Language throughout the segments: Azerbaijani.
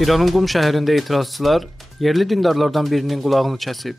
İranın Qum şəhərində etirazçılar yerli dindarlardan birinin qulağını kəsib.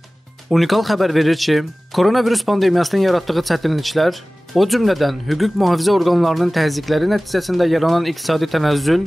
Unikal xəbər verir ki, koronavirus pandemiyasının yaratdığı çətinliklər, o cümlədən hüquq mühafizə orqanlarının təzyiqləri nəticəsində yaranan iqtisadi tənəzzül,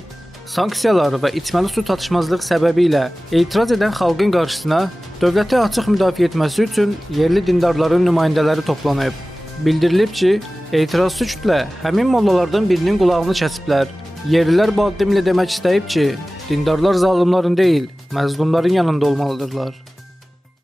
sanksiyalar və içməli su çatışmazlıq səbəbi ilə etiraz edən xalqın qarşısına dövləti açıq müdafiə etməsi üçün yerli dindarların nümayəndələri toplanıb. Bildirilib ki, etirazçı kütlə həmin mollalardan birinin qulağını kəsiblər. Yerlilər bu addımla demək istəyib ki, dindarlar zalımların deyil, məzlumların yanında olmalıdırlar.